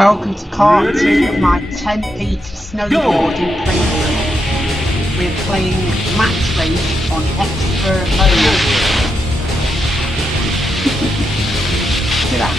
Welcome to part two of my 10 feet snowboarding playthrough. We're playing match race on expert mode. Look at that.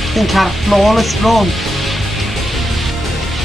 I think I had a flawless run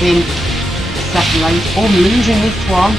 in second race. Oh, I'm losing this one.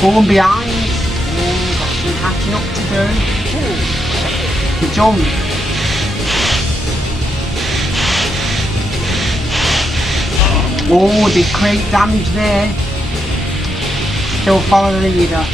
Falling behind. Oh, got some catching up to do. The jump. Oh, did create damage there. Still follow the leader.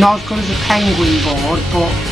Not as good as a penguin board, but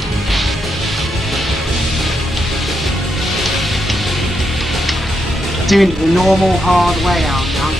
doing it the normal hard way out now.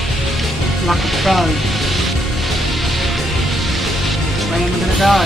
Like a pro. Which way am I gonna go?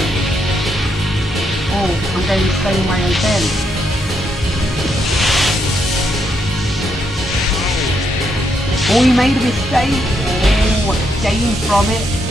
Oh, I'm going the same way him. Oh, he made a mistake. Oh, gain from it.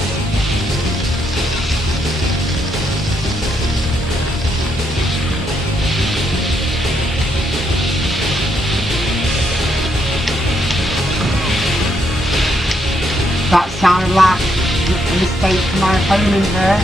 That sounded like a mistake from my opponent there.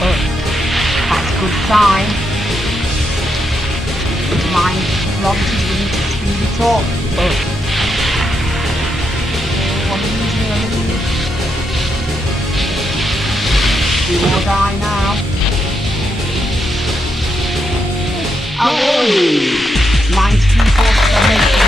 That's a good sign. Mine obviously we need to speed it up. Oh, I'm losing a lead. We will die now. Oh! 90 people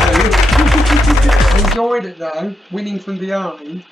are making that too. Enjoyed it though, winning from behind.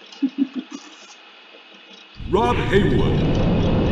Rob Haywood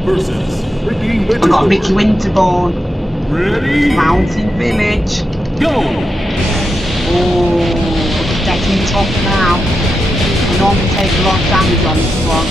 versus Ricky I've got Winterbourne. Ricky Winterbourne, Ready? Mountain Village. Go! Oh, getting tough now. I normally take a lot of damage on this one.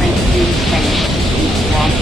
Make a in this one.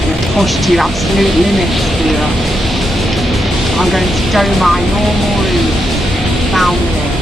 Gonna push to absolute limits here. I'm going to go my normal route down there.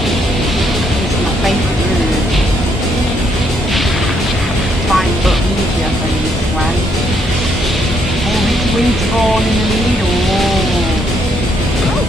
Is my favourite route. Find it easier than this way. Oh, Ricky Winterbourne in the lead. Oh.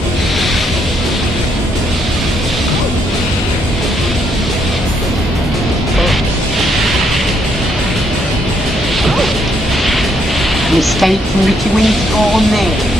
Mistake from Ricky Winterbourne there.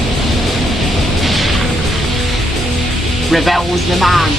Reavill's the man.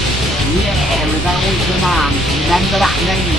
Yeah, Reavill's the man. Remember that name.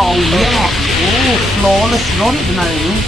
Oh yeah! Oh, flawless run at the moment.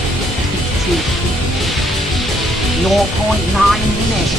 0.9 minutes.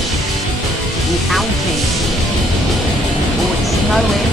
And counting. Oh, it's snowing.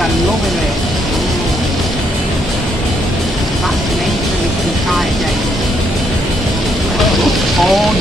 I'm loving it. Back to nature, we try. Oh. Oh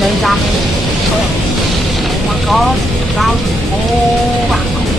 my god. That was, oh, that could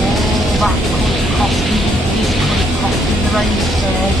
Oh, that could cost me, this could cost me the race there.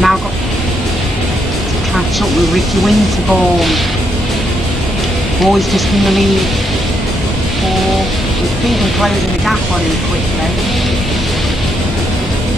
Now I've got to catch up with Ricky Winterbourne. Oh, he's just in the lead. Oh, he's thinking closing the gap on him quickly.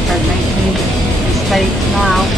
Don't make any mistakes now.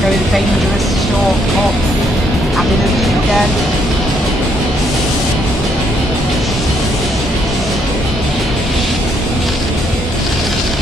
Going dangerous shortcut. Having a lead again.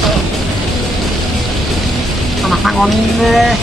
Oh. Can I hang on in there?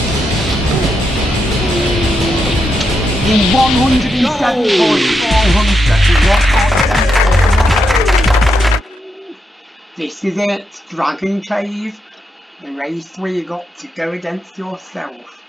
In 107.400 This is it, Dragon Cave. The race where you got to go against yourself.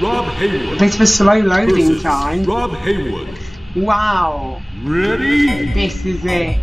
Rob Haywood Bit of a slow loading time. Rob Haywood. Wow, Ready? this is it.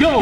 Go!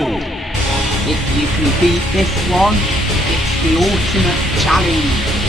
If you can beat this one, it's the ultimate challenge.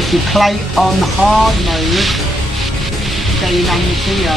If you play on hard mode, ends here.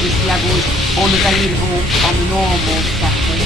This level is unavailable on the normal setting.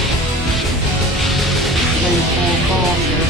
Those four courses.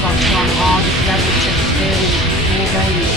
Got to on hardest level to experience four games.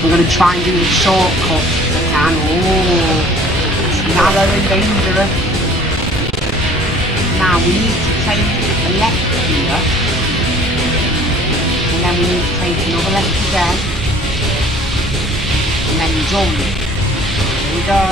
We're going to try and do the shortcut if I can. Oh, it's narrow and dangerous. Now we need to take the left here. And then we need to take another left again. And then jump. Here we go.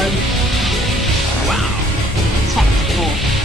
Wow. Textbook.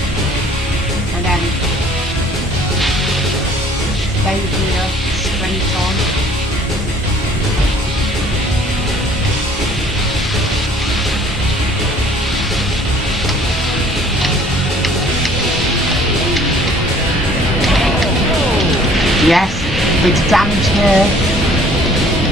Yes, it's damage here.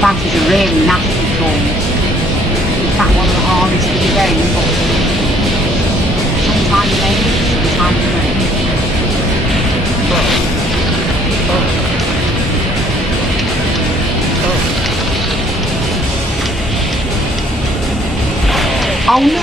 That is a really nasty tool. In fact, one of the hardest in the game, but sometimes ain't, sometimes it ain't. Oh no!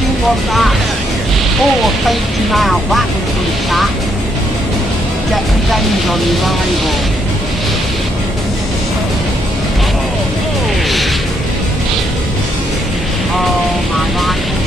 Didn't want that. Oh, faked him out. That was good attack get revenge on your rival. Oh, my rival's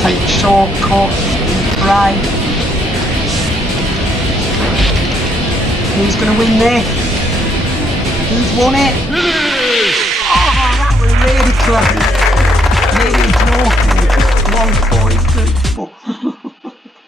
Take shortcuts and pray. Who's gonna win this? Who's won it? Oh, that was really close.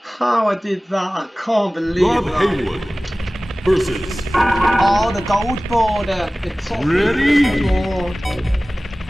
How I did that, I can't believe Rob that. Versus Oh, the gold border. Uh, the top Ready? board.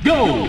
Go!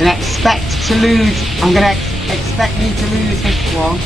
And expect to lose. I'm gonna ex expect me to lose this one.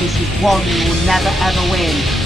This is one you will never ever win.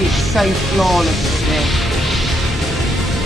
It's so flawless.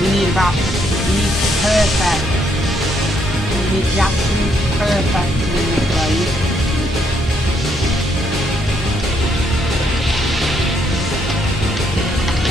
We need about we need perfect. We need the absolute perfect to win this race.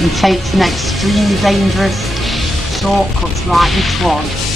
And take some extremely dangerous shortcuts like this one.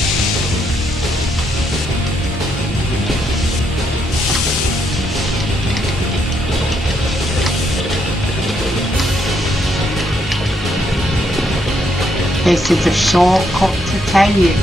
This is a shortcut to take.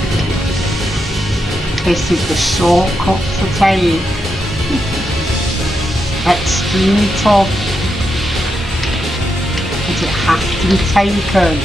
This is the shortcut to take. Extremely tough. But it has to be taken.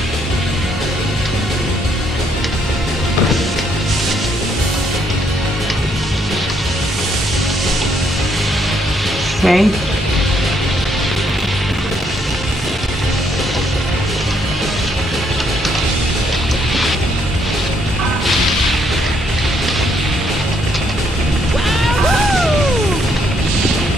See?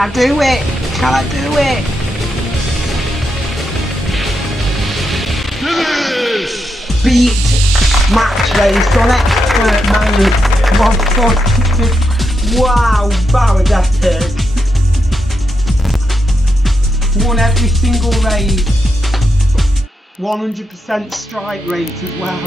I do it? Can I do it? Finish! Beat match race on expert mode 142. Wow, Baradettas. Won every single raid. 100% strike rate as well.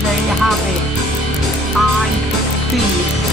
There you have it. I beat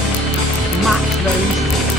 match race